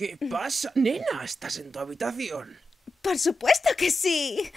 ¿Qué pasa, nena? ¿Estás en tu habitación? Por supuesto que sí.